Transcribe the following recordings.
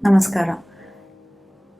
నమస్కారం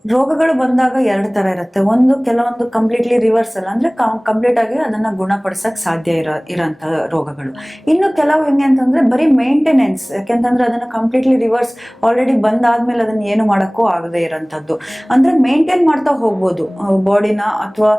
ರೋಗಗಳು ಬಂದಾಗ ಎರಡು ತರ ಇರುತ್ತೆ. ಒಂದು ಕೆಲವೊಂದು ಕಂಪ್ಲೀಟ್ಲಿ ರಿವರ್ಸ್ ರಿವರ್ಸಲ್ ಅಂದ್ರೆ ಕಂಪ್ಲೀಟ್ ಆಗಿ ಅದನ್ನ ಗುಣಪಡಿಸಕ್ ಸಾಧ್ಯ ಇರೋ ಇರೋಂಥ ರೋಗಗಳು. ಇನ್ನು ಕೆಲವು ಹೆಂಗೆ ಅಂತಂದ್ರೆ ಬರೀ ಮೇಂಟೆನೆನ್ಸ್ ಯಾಕೆಂತಂದ್ರೆ ಅದನ್ನ ಕಂಪ್ಲೀಟ್ಲಿ ರಿವರ್ಸ್ ಆಲ್ರೆಡಿ ಬಂದಾದ್ಮೇಲೆ ಅದನ್ನ ಏನು ಮಾಡಕ್ಕೂ ಆಗದೆ ಇರೋಂಥದ್ದು. ಅಂದ್ರೆ ಮೇಂಟೈನ್ ಮಾಡ್ತಾ ಹೋಗ್ಬೋದು. ಬಾಡಿನ ಅಥವಾ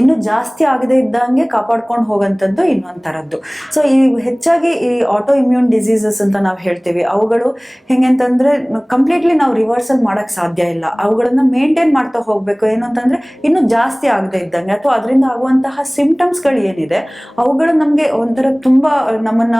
ಇನ್ನು ಜಾಸ್ತಿ ಆಗದೆ ಇದ್ದಂಗೆ ಕಾಪಾಡ್ಕೊಂಡು ಹೋಗೋಂಥದ್ದು ಇನ್ನೊಂದ್ ಥರದ್ದು ಸೊ ಈ ಹೆಚ್ಚಾಗಿ ಈ ಆಟೋ ಇಮ್ಯೂನ್ ಡಿಸೀಸಸ್ ಅಂತ ನಾವು ಹೇಳ್ತೀವಿ. ಅವುಗಳು ಹೆಂಗೆ ಅಂತಂದ್ರೆ ಕಂಪ್ಲೀಟ್ಲಿ ನಾವು ರಿವರ್ಸಲ್ ಮಾಡಕ್ ಸಾಧ್ಯ ಇಲ್ಲ. ಅವುಗಳನ್ನ ಮೇಂಟೈನ್ ಮಾಡ್ತಾ ಹೋಗ್ಬೇಕು. ಏನು ಅಂತಂದ್ರೆ ಇನ್ನು ಜಾಸ್ತಿ ಆಗದೆ ಇದ್ದಂಗೆ. ಅಥವಾ ಅದರಿಂದ ಆಗುವಂತಹ ಸಿಂಪ್ಟಮ್ಸ್ಗಳು ಏನಿದೆ, ಅವುಗಳು ನಮಗೆ ಒಂಥರ ತುಂಬಾ ನಮ್ಮನ್ನ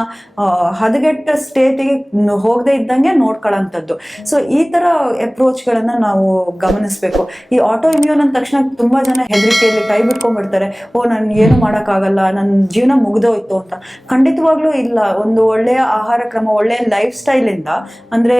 ಹದಗೆಟ್ಟ ಸ್ಟೇಟಿಗೆ ಹೋಗದೆ ಇದ್ದಂಗೆ ನೋಡ್ಕೊಳ್ಳೋಂಥದ್ದು ಸೊ ಈ ತರ ಅಪ್ರೋಚ್ಗಳನ್ನ ನಾವು ಗಮನಿಸ್ಬೇಕು. ಈ ಆಟೋ ಇಮ್ಯೂನ್ ಅಂದ ತಕ್ಷಣ ತುಂಬಾ ಜನ ಹೆದರಿಕೆಯಲ್ಲಿ ಕೈ ಬಿಟ್ಕೊಂಡ್ಬಿಡ್ತಾರೆ. ಓ, ನಾನು ಏನು ಮಾಡೋಕ್ಕಾಗಲ್ಲ ನನ್ನ ಜೀವನ ಮುಗ್ದೋಯ್ತು ಅಂತ. ಖಂಡಿತವಾಗ್ಲೂ ಇಲ್ಲ. ಒಂದು ಒಳ್ಳೆಯ ಆಹಾರ ಕ್ರಮ, ಒಳ್ಳೆಯ ಲೈಫ್ ಸ್ಟೈಲಿಂದ ಅಂದ್ರೆ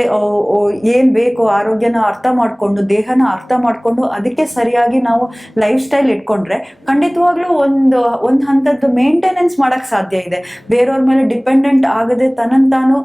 ಏನ್ ಬೇಕು ಆರೋಗ್ಯನ ಅರ್ಥ ಮಾಡ್ಕೊಂಡು, ದೇಹನ ಅರ್ಥ ಮಾಡ್ಕೊಂಡು ಅದಕ್ಕೆ ಸರಿಯಾಗಿ ನಾವು ಲೈಫ್ ಸ್ಟೈಲ್ ಇಟ್ಕೊಂಡ್ರೆ ಖಂಡಿತವಾಗ್ಲೂ ಒಂದು ಒಂದು ಹಂತದ್ದು ಮೇಂಟೆನೆನ್ಸ್ ಮಾಡಕ್ ಸಾಧ್ಯ ಇದೆ. ಬೇರೆಯವ್ರ ಮೇಲೆ ಡಿಪೆಂಡೆಂಟ್ ಆಗದೆ ತನ್ನಂತಾನು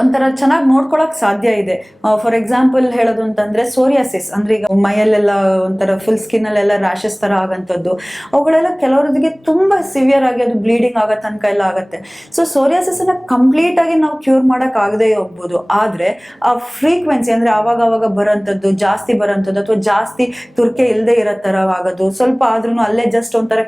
ಒಂಥರ ಚೆನ್ನಾಗಿ ನೋಡ್ಕೊಳಕ್ ಸಾಧ್ಯ ಇದೆ. ಫಾರ್ ಎಕ್ಸಾಂಪಲ್ ಹೇಳೋದು ಅಂತಂದ್ರೆ ಸೋರಿಯಾಸಿಸ್ ಅಂದ್ರೆ ಈಗ ಮೈಯಲ್ಲೆಲ್ಲ ಒಂಥರ ಫುಲ್ ಸ್ಕಿನ್ ಅಲ್ಲೆಲ್ಲ ರ್ಯಾಷಸ್ ತರ ಆಗಂತದ್ದು ಅವುಗಳೆಲ್ಲ ಕೆಲವರಿಗೆ ತುಂಬಾ ಸಿವಿಯರ್ ಆಗಿ ಅದು ಬ್ಲೀಡಿಂಗ್ ಆಗೋ ತನಕ ಎಲ್ಲ ಆಗತ್ತೆ. ಸೊ ಸೋರಿಯಾಸಿಸ್ ಅನ್ನ ಕಂಪ್ಲೀಟ್ ಆಗಿ ನಾವು ಕ್ಯೂರ್ ಮಾಡಕ್ ಆಗದೇ ಹೋಗ್ಬೋದು. ಆದ್ರೆ ಆ ಫ್ರೀಕ್ವೆನ್ಸಿ ಅಂದ್ರೆ ಆವಾಗ ಅವಾಗ ಬರೋಂಥದ್ದು, ಜಾಸ್ತಿ ಬರೋಂಥದ್ದು ಅಥವಾ ಜಾಸ್ತಿ ತುರ್ಕೆ ಇಲ್ಲದೆ ಇರೋ ತರ ಆಗೋದು, ಸ್ವಲ್ಪ ಆದ್ರೂ ಅಲ್ಲೇ ಜಸ್ಟ್ ಒಂಥರ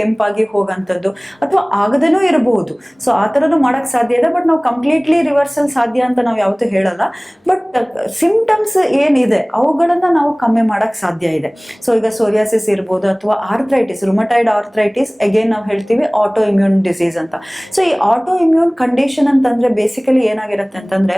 ಕೆಂಪಾಗಿ ಹೋಗಂಥದ್ದು ಅಥವಾ ಆಗದೇನೂ ಇರಬಹುದು ಸೊ ಆ ಥರನೂ ಮಾಡಕ್ ಸಾಧ್ಯ ಇದೆ ಬಟ್ ನಾವು ಕಂಪ್ಲೀಟ್ಲಿ ರಿವರ್ಸಲ್ ಸಾಧ್ಯ ಅಂತ ನಾವು ಯಾವತ್ತೂ ಹೇಳಲ್ಲ. ಬಟ್ ಸಿಂಪ್ಟಮ್ಸ್ ಏನಿದೆ, ಅವುಗಳನ್ನ ನಾವು ಕಮ್ಮಿ ಮಾಡಕ್ ಸಾಧ್ಯ ಇದೆ. ಸೊ ಈಗ ಸೋರಿಯಾಸಿಸ್ ಇರ್ಬೋದು ಅಥವಾ ಆರ್ಥ್ರೈಟಿಸ್ ರುಮಟೈಡ್ ಆರ್ಥ್ರೈಟಿಸ್ ಅಗೇನ್ ನಾವು ಹೇಳ್ತೀವಿ ಆಟೋ ಇಮ್ಯೂನ್ ಡಿಸೀಸ್ ಅಂತ. ಸೊ ಈ ಆಟೋ ಇಮ್ಯೂನ್ ಕಂಡೀಷನ್ ಅಂತಂದ್ರೆ ಬೇಸಿಕಲಿ ಏನಾಗಿರುತ್ತೆ ಅಂತಂದ್ರೆ,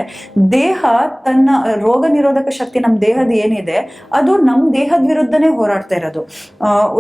ದೇಹ ತನ್ನ ರೋಗ ನಿರೋಧಕ ಶಕ್ತಿ ನಮ್ಮ ದೇಹದ ಏನಿದೆ, ಅದು ನಮ್ಮ ದೇಹದ ವಿರುದ್ಧನೇ ಹೋರಾಡ್ತಾ ಇರೋದು.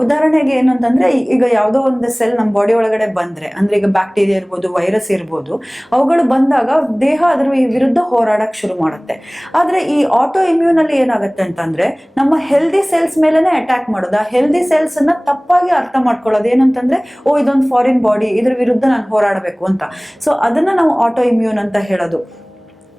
ಉದಾಹರಣೆಗೆ ಏನು ಅಂತಂದ್ರೆ, ಈಗ ಯಾವುದೋ ಒಂದು ಸೆಲ್ ನಮ್ಮ ಬಾಡಿ ಒಳಗಡೆ ಬಂದ್ರೆ, ಅಂದ್ರೆ ಈಗ ಬ್ಯಾಕ್ಟೀರಿಯಾ ಇರ್ಬೋದು ವೈರಸ್ ಇರ್ಬೋದು, ಅವುಗಳು ಬಂದಾಗ ದೇಹ ಅದ್ರ ವಿರುದ್ಧ ಹೋರಾಡಕ್ ಶುರು ಮಾಡುತ್ತೆ. ಆದ್ರೆ ಈ ಆಟೋ ಇಮ್ಯೂನ್ ಅಲ್ಲಿ ಏನಾಗುತ್ತೆ ಅಂತಂದ್ರೆ ನಮ್ಮ ಹೆಲ್ದಿ ಸೆಲ್ಸ್ ಮೇಲೆನೆ ಅಟ್ಯಾಕ್ ಮಾಡೋದು. ಆ ಹೆಲ್ದಿ ಸೆಲ್ಸ್ ಅನ್ನ ತಪ್ಪಾಗಿ ಅರ್ಥ ಮಾಡ್ಕೊಳ್ಳೋದು ಏನಂತಂದ್ರೆ, ಓ, ಇದೊಂದು ಫಾರಿನ್ ಬಾಡಿ ಇದ್ರ ವಿರುದ್ಧ ನಾನು ಹೋರಾಡಬೇಕು ಅಂತ. ಸೊ ಅದನ್ನ ನಾವು ಆಟೋ ಇಮ್ಯೂನ್ ಅಂತ ಹೇಳೋದು.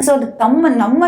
ಸೊ ಅದು ತಮ್ಮ, ನಮ್ಮ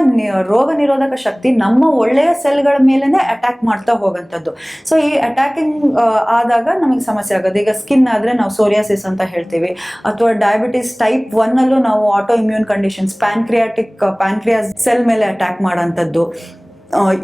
ರೋಗ ನಿರೋಧಕ ಶಕ್ತಿ ನಮ್ಮ ಒಳ್ಳೆಯ ಸೆಲ್ಗಳ ಮೇಲೆನೆ ಅಟ್ಯಾಕ್ ಮಾಡ್ತಾ ಹೋಗಂಥದ್ದು. ಸೊ ಈ ಅಟ್ಯಾಕಿಂಗ್ ಆದಾಗ ನಮಗೆ ಸಮಸ್ಯೆ ಆಗೋದು. ಈಗ ಸ್ಕಿನ್ ಆದ್ರೆ ನಾವು ಸೋರಿಯಾಸಿಸ್ ಅಂತ ಹೇಳ್ತೀವಿ. ಅಥವಾ ಡಯಾಬಿಟಿಸ್ ಟೈಪ್ ಒನ್ ಅಲ್ಲೂ ನಾವು auto immune conditions pancreatic pancreas cell ಮೇಲೆ ಅಟ್ಯಾಕ್ ಮಾಡೋಂಥದ್ದು.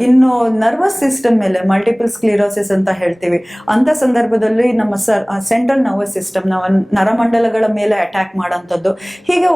ಇನ್ನು ನರ್ವಸ್ ಸಿಸ್ಟಮ್ ಮೇಲೆ ಮಲ್ಟಿಪಲ್ ಸ್ಕ್ಲಿರೋಸಿಸ್ ಅಂತ ಹೇಳ್ತೀವಿ. ಅಂತ ಸಂದರ್ಭದಲ್ಲಿ ನಮ್ಮ ಸರ್ ಸೆಂಟ್ರಲ್ ನರ್ವಸ್ ಸಿಸ್ಟಮ್ ನಾವು ನರಮಂಡಲಗಳ ಮೇಲೆ ಅಟ್ಯಾಕ್ ಮಾಡೋಂಥದ್ದು. ಹೀಗೆ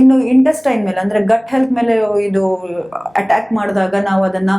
ಇನ್ನು ಇಂಟೆಸ್ಟೈನ್ ಮೇಲೆ, ಅಂದ್ರೆ ಗಟ್ ಹೆಲ್ತ್ ಮೇಲೆ ಇದು ಅಟ್ಯಾಕ್ ಮಾಡಿದಾಗ ನಾವು ಅದನ್ನ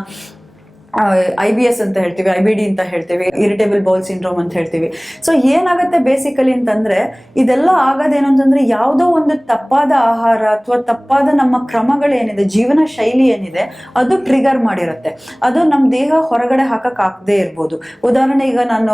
ಐ ಬಿ ಎಸ್ ಅಂತ ಹೇಳ್ತೀವಿ ಐ ಬಿ ಡಿ ಅಂತ ಹೇಳ್ತೀವಿ ಇರಿಟೇಬಲ್ ಬೌಲ್ ಸಿಂಡ್ರೋಮ್ ಅಂತ ಹೇಳ್ತೀವಿ. ಸೊ ಏನಾಗುತ್ತೆ ಬೇಸಿಕಲಿ ಅಂತಂದ್ರೆ, ಇದೆಲ್ಲ ಆಗೋದೇನು ಅಂತಂದ್ರೆ, ಯಾವುದೋ ಒಂದು ತಪ್ಪಾದ ಆಹಾರ ಅಥವಾ ತಪ್ಪಾದ ನಮ್ಮ ಕ್ರಮಗಳೇನಿದೆ, ಜೀವನ ಶೈಲಿ ಏನಿದೆ, ಅದು ಟ್ರಿಗರ್ ಮಾಡಿರುತ್ತೆ. ಅದು ನಮ್ಮ ದೇಹ ಹೊರಗಡೆ ಹಾಕಕ್ ಆಗದೆ ಇರ್ಬೋದು. ಉದಾಹರಣೆ, ಈಗ ನಾನು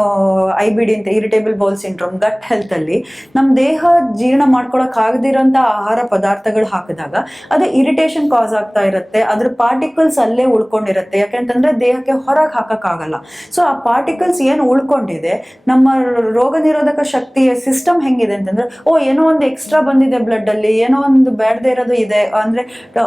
ಐ ಬಿ ಡಿ ಅಂತ irritable bowel syndrome gut health ಅಲ್ಲಿ ನಮ್ಮ ದೇಹ ಜೀರ್ಣ ಮಾಡ್ಕೊಳಕ್ ಆಗದಿರೋಂಥ ಆಹಾರ ಪದಾರ್ಥಗಳು ಹಾಕಿದಾಗ, ಅದು ಇರಿಟೇಷನ್ ಕಾಸ್ ಆಗ್ತಾ ಇರುತ್ತೆ, ಅದ್ರ ಪಾರ್ಟಿಕಲ್ಸ್ ಅಲ್ಲೇ ಉಳ್ಕೊಂಡಿರುತ್ತೆ. ಯಾಕೆಂತಂದ್ರೆ ದೇಹಕ್ಕೆ ಹೊರಗೆ ಹಾಕೋಕ್ಕಾಗಲ್ಲ. ಸೊ ಆ ಪಾರ್ಟಿಕಲ್ಸ್ ಏನು ಉಳ್ಕೊಂಡಿದೆ? ನಮ್ಮ ರೋಗ ನಿರೋಧಕ ಶಕ್ತಿಯ ಸಿಸ್ಟಮ್ ಹೆಂಗಿದೆ ಅಂತಂದ್ರೆ, ಓ, ಏನೋ ಒಂದು ಎಕ್ಸ್ಟ್ರಾ ಬಂದಿದೆ ಬ್ಲಡ್ ಅಲ್ಲಿ, ಏನೋ ಒಂದು ಬೇಡದೇ ಇರೋದು ಇದೆ. ಅಂದ್ರೆ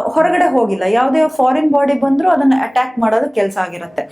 ಹೊರಗಡೆ ಹೋಗಿಲ್ಲ. ಯಾವುದೇ ಫಾರಿನ್ ಬಾಡಿ ಬಂದರೂ ಅದನ್ನ ಅಟ್ಯಾಕ್ ಮಾಡೋದು ಕೆಲಸ ಆಗಿರುತ್ತೆ.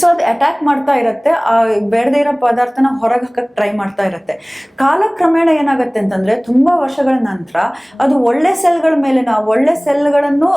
ಸೊ ಅದು ಅಟ್ಯಾಕ್ ಮಾಡ್ತಾ ಇರುತ್ತೆ. ಆ ಬೇಡದೆ ಇರೋ ಪದಾರ್ಥನ ಹೊರಗೆ ಹಾಕಕ್ಕೆ ಟ್ರೈ ಮಾಡ್ತಾ ಇರುತ್ತೆ. ಕಾಲಕ್ರಮೇಣ ಏನಾಗುತ್ತೆ ಅಂತಂದ್ರೆ, ತುಂಬಾ ವರ್ಷಗಳ ನಂತರ ಅದು ಒಳ್ಳೆ ಸೆಲ್ಗಳ ಮೇಲೆ ನಾವು ಒಳ್ಳೆ ಸೆಲ್ಗಳನ್ನು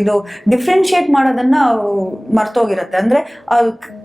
ಇದು ಡಿಫ್ರೆನ್ಶಿಯೇಟ್ ಮಾಡೋದನ್ನ ಮರ್ತೋಗಿರತ್ತೆ. ಅಂದ್ರೆ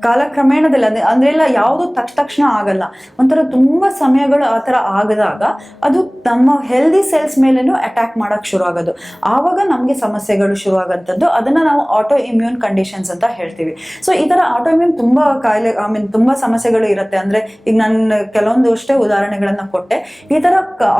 ಕಾಲಕ್ರಮೇಣದಲ್ಲಿ ಅದೇ ಅಂದ್ರೆ ಎಲ್ಲ ಯಾವುದು ತಕ್ಷ ತಕ್ಷಣ ಆಗಲ್ಲ. ಒಂಥರ ತುಂಬಾ ಸಮಯಗಳು ಆ ಥರ ಆಗದಾಗ ಅದು ನಮ್ಮ ಹೆಲ್ದಿ ಸೆಲ್ಸ್ ಮೇಲೂ ಅಟ್ಯಾಕ್ ಮಾಡಕ್ ಶುರು ಆಗೋದು ಆವಾಗ ನಮಗೆ ಸಮಸ್ಯೆಗಳು ಶುರು ಆಗಂಥದ್ದು ಅದನ್ನ ನಾವು ಆಟೋ ಇಮ್ಯೂನ್ ಕಂಡೀಷನ್ಸ್ ಅಂತ ಹೇಳ್ತೀವಿ. ಸೊ ಈ ಆಟೋ ಇಮ್ಯೂನ್ ತುಂಬಾ ಕಾಯಿಲೆ ಐ ಮೀನ್ ತುಂಬಾ ಸಮಸ್ಯೆಗಳು ಇರುತ್ತೆ. ಅಂದ್ರೆ ಈಗ ನಾನು ಕೆಲವೊಂದು ಅಷ್ಟೇ ಉದಾಹರಣೆಗಳನ್ನ ಕೊಟ್ಟೆ. ಈ ತರ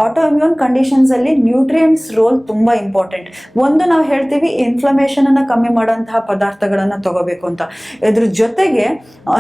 ಆಟೋ ಇಮ್ಯೂನ್ ಕಂಡೀಷನ್ಸ್ ಅಲ್ಲಿ ನ್ಯೂಟ್ರಿಯೆಂಟ್ಸ್ ರೋಲ್ ತುಂಬಾ ಇಂಪಾರ್ಟೆಂಟ್ ಒಂದು ನಾವು ಹೇಳ್ತೀವಿ ಇನ್ಫ್ಲಮೇಷನ್ ಅನ್ನ ಕಮ್ಮಿ ಮಾಡುವಂತಹ ಪದಾರ್ಥಗಳನ್ನ ತಗೋಬೇಕು ಅಂತ. ಇದ್ರ ಜೊತೆಗೆ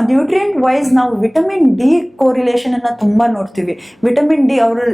ನ್ಯೂಟ್ರಿಯೆಂಟ್ ವೈಸ್ ನಾವು ವಿಟಮಿನ್ ಡಿ ಕೋರಿಲೇಷನ್ ಅನ್ನ ತುಂಬಾ ನೋಡ್ತೀವಿ. ವಿಟಮಿನ್ ಡಿ ಅವರು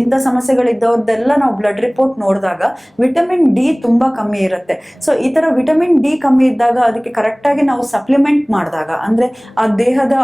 ಇಂಥ ಸಮಸ್ಯೆಗಳಿದ್ದವ್ರದ್ದೆಲ್ಲ ನಾವು ಬ್ಲಡ್ ರಿಪೋರ್ಟ್ ನೋಡಿದಾಗ ವಿಟಮಿನ್ ಡಿ ತುಂಬಾ ಕಮ್ಮಿ ಇರುತ್ತೆ. ಸೊ ಈ ತರ ವಿಟಮಿನ್ ಡಿ ಕಮ್ಮಿ ಇದ್ದಾಗ ಅದಕ್ಕೆ ಕರೆಕ್ಟ್ ಆಗಿ ನಾವು ಸಪ್ಲಿಮೆಂಟ್ ಮಾಡಿದಾಗ, ಅಂದ್ರೆ ಆ ದೇಹದ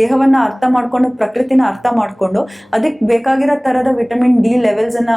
ದೇಹವನ್ನ ಅರ್ಥ ಮಾಡ್ಕೊಂಡು ಪ್ರಕೃತಿನ ಅರ್ಥ ಮಾಡ್ಕೊಂಡು, ಅದಕ್ಕೆ ಬೇಕಾಗಿರೋ ತರದ ವಿಟಮಿನ್ ಡಿ ಲೆವೆಲ್ಸ್ ಅನ್ನ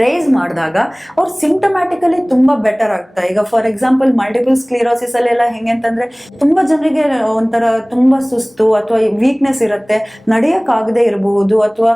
ರೈಸ್ ಮಾಡಿದಾಗ ಅವ್ರು ಸಿಂಟಮ್ಯಾಟಿಕಲಿ ತುಂಬ ಬೆಟರ್ ಆಗ್ತಾ. ಈಗ ಫಾರ್ ಎಕ್ಸಾಂಪಲ್ ಮಲ್ಟಿಪಲ್ ಸ್ಕ್ಲಿರೋಸಿಸ್ ಅಲ್ಲೆಲ್ಲ ಹೆಂಗೆ ಅಂತಂದ್ರೆ ತುಂಬಾ ಜನರಿಗೆ ಒಂಥರ ತುಂಬಾ ಸುಸ್ತು ಅಥವಾ ವೀಕ್ನೆಸ್ ಇರುತ್ತೆ ನಡೆಯಕ್ಕಾಗದೇ ಇರಬಹುದು ಅಥವಾ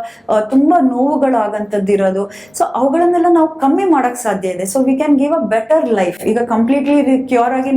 ತುಂಬಾ ನೋವುಗಳಾಗಂಥದ್ದು ಇರೋದು ಸೊ ಅವುಗಳನ್ನೆಲ್ಲ ನಾವು ಕಮ್ಮಿ ಮಾಡಕ್ ಸಾಧ್ಯ ಇದೆ. So we can give a better life ಈಗ ಕಂಪ್ಲೀಟ್ಲಿ ಕ್ಯೂರ್ ಆಗಿ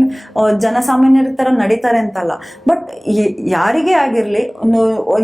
ಜನಸಾಮಾನ್ಯರ ತರ ನಡೀತಾರೆ ಅಂತಲ್ಲ. ಬಟ್ ಯಾರಿಗೇ ಆಗಿರ್ಲಿ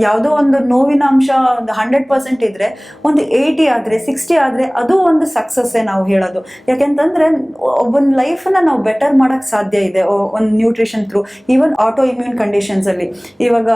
ಯಾವುದೋ ಒಂದು ನೋವಿನ ಅಂಶ ಒಂದು ಹಂಡ್ರೆಡ್ ಪರ್ಸೆಂಟ್ ಇದ್ರೆ, ಒಂದು ಏಯ್ಟಿ ಆದ್ರೆ ಸಿಕ್ಸ್ಟಿ ಆದ್ರೆ ಅದು ಒಂದು ಸಕ್ಸಸ್ಸೇ ನಾವು ಹೇಳೋದು. ಯಾಕೆಂತಂದ್ರೆ ಒಬ್ಬನ ಲೈಫನ್ನ ನಾವು ಬೆಟರ್ ಮಾಡಕ್ ಸಾಧ್ಯ ಇದೆ ಒಂದು nutrition through even auto immune conditions ಅಲ್ಲಿ. ಇವಾಗ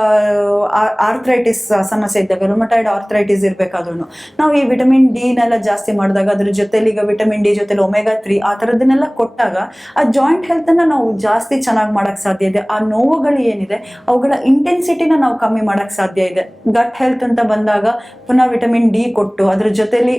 ಆರ್ಥ್ರೈಟಿಸ್ ಸಮಸ್ಯೆ ಇದ್ದಾಗ ರುಮಟೈಡ್ ಆರ್ಥ್ರೈಟಿಸ್ ಇರಬೇಕಾದ್ರೂ ನಾವು ಈ ವಿಟಮಿನ್ ಡಿನೆಲ್ಲ ಜಾಸ್ತಿ ಮಾಡಿದಾಗ, ಅದ್ರ ಜೊತೆಲಿ ಈಗ ವಿಟಮಿನ್ ಡಿ ಜೊತೆಲಿ ಒಮೆಗಾ ತ್ರೀ ಆ ಥರದನ್ನೆಲ್ಲ ಕೊಟ್ಟಾಗ, ಆ ಜಾಯಿಂಟ್ ಹೆಲ್ತ್ ಅನ್ನ ನಾವು ಜಾಸ್ತಿ ಚೆನ್ನಾಗಿ ಮಾಡಕ್ ಸಾಧ್ಯ ಇದೆ. ಆ ನೋವುಗಳು ಏನಿದೆ, ಅವುಗಳ ಇಂಟೆನ್ಸಿಟಿನ ನಾವು ಕಮ್ಮಿ ಮಾಡಕ್ ಸಾಧ್ಯ ಇದೆ. ಗಟ್ ಹೆಲ್ತ್ ಅಂತ ಬಂದಾಗ ಪುನಃ ವಿಟಮಿನ್ ಡಿ ಕೊಟ್ಟು, ಅದ್ರ ಜೊತೆಲಿ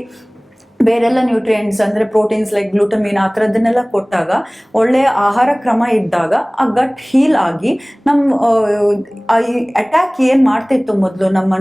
ಬೇರೆಲ್ಲ ನ್ಯೂಟ್ರಿಯೆಂಟ್ಸ್ ಅಂದ್ರೆ ಪ್ರೋಟೀನ್ಸ್ ಲೈಕ್ ಗ್ಲೂಟಮಿನ್ ಆ ಥರದ್ದನ್ನೆಲ್ಲ ಕೊಟ್ಟಾಗ ಒಳ್ಳೆಯ ಆಹಾರ ಕ್ರಮ ಇದ್ದಾಗ ಆ ಗಟ್ ಹೀಲ್ ಆಗಿ ನಮ್ಮ ಈ ಅಟ್ಯಾಕ್ ಏನ್ ಮಾಡ್ತಿತ್ತು ಮೊದಲು ನಮ್ಮ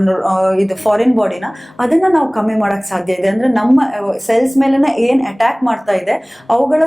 ಇದು ಫಾರಿನ್ ಬಾಡಿನ ಅದನ್ನ ನಾವು ಕಮ್ಮಿ ಮಾಡಕ್ ಸಾಧ್ಯ ಇದೆ. ಅಂದ್ರೆ ನಮ್ಮ ಸೆಲ್ಸ್ ಮೇಲೆನೆ ಏನ್ ಅಟ್ಯಾಕ್ ಮಾಡ್ತಾ ಇದೆ, ಅವುಗಳ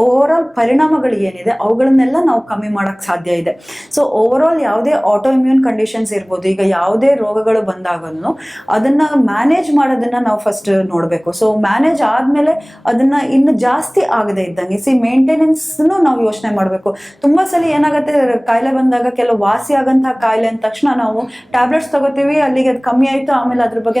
ಓವರ್ ಆಲ್ ಪರಿಣಾಮಗಳು ಏನಿದೆ, ಅವುಗಳನ್ನೆಲ್ಲ ನಾವು ಕಮ್ಮಿ ಮಾಡಕ್ ಸಾಧ್ಯ ಇದೆ. ಸೊ ಓವರ್ ಆಲ್ ಯಾವುದೇ ಆಟೋ ಇಮ್ಯೂನ್ ಕಂಡೀಷನ್ಸ್ ಇರ್ಬೋದು, ಈಗ ಯಾವುದೇ ರೋಗಗಳು ಬಂದಾಗಲೂ ಅದನ್ನ ಮ್ಯಾನೇಜ್ ಮಾಡೋದನ್ನ ನಾವು ಫಸ್ಟ್ ನೋಡಬೇಕು. ಸೊ ಮ್ಯಾನೇಜ್ ಆದ್ಮೇಲೆ ಅದನ್ನ ಇನ್ನು ಜಾಸ್ತಿ ಆಗದೆ ಇದ್ದಂಗೆ. ಸಿ ಮೇಂಟೆನೆನ್ಸ್ ನಾವು ಯೋಚನೆ ಮಾಡಬೇಕು. ತುಂಬಾ ಸಲ ಏನಾಗುತ್ತೆ, ಕಾಯಿಲೆ ಬಂದಾಗ ಕೆಲವು ವಾಸಿ ಆಗಂತಹ ಕಾಯಿಲೆ ಅಂದ ತಕ್ಷಣ ನಾವು ಟ್ಯಾಬ್ಲೆಟ್ಸ್ ತಗೋತೀವಿ, ಅಲ್ಲಿಗೆ ಅದು ಕಮ್ಮಿ ಆಯ್ತು, ಆಮೇಲೆ ಅದ್ರ ಬಗ್ಗೆ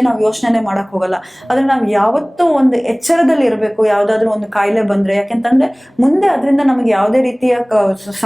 ನಾವು ಯೋಚನೆ ಮಾಡಕ್ ಹೋಗಲ್ಲ. ಆದ್ರೆ ನಾವು ಯಾವತ್ತೂ ಒಂದು ಎಚ್ಚರದಲ್ಲಿ ಇರಬೇಕು, ಯಾವ್ದಾದ್ರು ಒಂದು ಕಾಯಿಲೆ ಬಂದ್ರೆ. ಯಾಕೆಂತಂದ್ರೆ ಮುಂದೆ ಅದರಿಂದ ನಮಗೆ ಯಾವುದೇ ರೀತಿಯ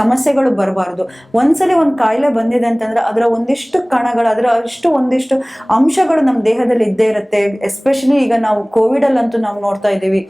ಸಮಸ್ಯೆಗಳು ಬರಬಾರ್ದು. ಒಂದ್ಸಲಿ ಒಂದು ಕಾಯಿಲೆ ಬಂದಿದೆ ಅಂತಂದ್ರೆ ಅದರ ಒಂದಿಷ್ಟು ಕಣಗಳು, ಅದರ ಅಷ್ಟು ಒಂದಿಷ್ಟು ಅಂಶಗಳು ನಮ್ಮ ದೇಹದಲ್ಲಿ ಇದ್ದೇ ಇರುತ್ತೆ. ಎಸ್ಪೆಷಲಿ ಈಗ ನಾವು ಕೋವಿಡ್ ಅಲ್ಲಂತೂ ನಾವು ನೋಡ್ತಾ ಇದ್ದೀವಿ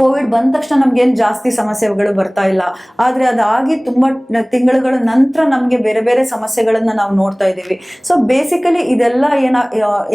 ಕೋವಿಡ್ ಬಂದ ತಕ್ಷಣ ನಮ್ಗೇನು ಜಾಸ್ತಿ ಸಮಸ್ಯೆಗಳು ಬರ್ತಾ ಇಲ್ಲ. ಆದ್ರೆ ಅದಾಗಿ ತುಂಬಾ ತಿಂಗಳುಗಳ ನಂತರ ನಮ್ಗೆ ಬೇರೆ ಬೇರೆ ಸಮಸ್ಯೆಗಳನ್ನ ನಾವು ನೋಡ್ತಾ ಇದ್ದೀವಿ. ಸೊ ಬೇಸಿಕಲಿ ಇದೆಲ್ಲ ಏನ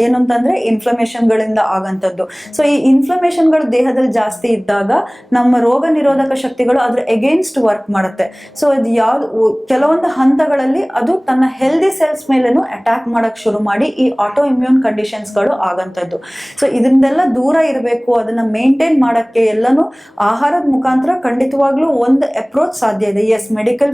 ಏನು ಅಂತಂದ್ರೆ ಇನ್ಫ್ಲಮೇಷನ್ಗಳಿಂದ ಆಗಂಥದ್ದು. ಸೊ ಈ ಇನ್ಫ್ಲಮೇಷನ್ಗಳು ದೇಹದಲ್ಲಿ ಜಾಸ್ತಿ ಇದ್ದಾಗ ನಮ್ಮ ರೋಗ ನಿರೋಧಕ ಶಕ್ತಿಗಳು ಅದ್ರ ಎಗೇನ್ಸ್ಟ್ ವರ್ಕ್ ಮಾಡುತ್ತೆ. ಸೊ ಇದು ಯಾವ್ದು, ಕೆಲವೊಂದು ಹಂತಗಳಲ್ಲಿ ಅದು ತನ್ನ ಹೆಲ್ದಿ ಸೆಲ್ಸ್ ಮೇಲೇನು ಅಟ್ಯಾಕ್ ಮಾಡಕ್ ಶುರು ಮಾಡಿ ಈ ಆಟೋ ಇಮ್ಯೂನ್ ಕಂಡೀಷನ್ಸ್ಗಳು ಆಗಂಥದ್ದು. ಸೊ ಇದನ್ನೆಲ್ಲ ದೂರ ಇರಬೇಕು, ಅದನ್ನ ಮೇಂಟೈನ್ ಮಾಡಕ್ಕೆ ಎಲ್ಲನೂ ಆಹಾರದ ಮುಖಾಂತರ ಖಂಡಿತವಾಗ್ಲೂ ಒಂದು ಅಪ್ರೋಚ್ ಸಾಧ್ಯ ಇದೆ. ಎಸ್ ಮೆಡಿಕಲ್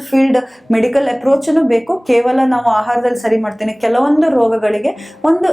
ಫೀಲ್ಡ್ ಮೆಡಿಕಲ್ ಅಪ್ರೋಚನು ಬೇಕು. ಕೇವಲ ನಾವು ಆಹಾರದಲ್ಲಿ ಸರಿ ಮಾಡ್ತೀನಿ. ಕೆಲವೊಂದು ರೋಗಗಳಿಗೆ ಒಂದು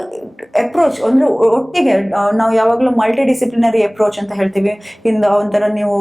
ಅಪ್ರೋಚ್ ಅಂದ್ರೆ ಒಟ್ಟಿಗೆ ನಾವು ಯಾವಾಗಲೂ ಮಲ್ಟಿ ಡಿಸಿಪ್ಲಿನರಿ ಅಪ್ರೋಚ್ ಅಂತ ಹೇಳ್ತೀವಿ. ಇಂದ ಒಂಥರ ನೀವು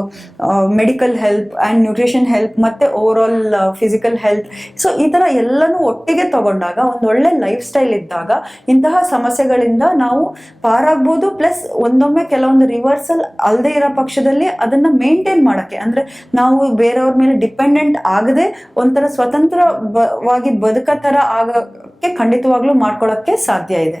medical help and nutrition help ಮತ್ತೆ over all physical health so ಈ ಥರ ಎಲ್ಲನೂ ಒಟ್ಟಿಗೆ ತಗೊಂಡಾಗ, ಒಂದು ಒಳ್ಳೆ ಲೈಫ್ ಸ್ಟೈಲ್ ಇದ್ದಾಗ, ಇಂತಹ ಸಮಸ್ಯೆಗಳಿಂದ ನಾವು ಪಾರಾಗ್ಬೋದು. ಪ್ಲಸ್ ಒಂದೊಮ್ಮೆ ಕೆಲವೊಂದು ರಿವರ್ಸಲ್ ಅಲ್ಲದೆ ಇರೋ ಪಕ್ಷದಲ್ಲಿ ಅದನ್ನ ಮೇಂಟೈನ್ ಮಾಡಕ್ಕೆ. ಅಂದ್ರೆ ನಾವು ಬೇರೆಯವ್ರ ಮೇಲೆ ಡಿಪೆಂಡೆಂಟ್ ಆಗದೆ ಒಂಥರ ಸ್ವತಂತ್ರವಾಗಿ ಬದುಕ ತರ ಆಗಕ್ಕೆ ಖಂಡಿತವಾಗ್ಲೂ ಮಾಡ್ಕೊಳಕ್ಕೆ ಸಾಧ್ಯ ಇದೆ.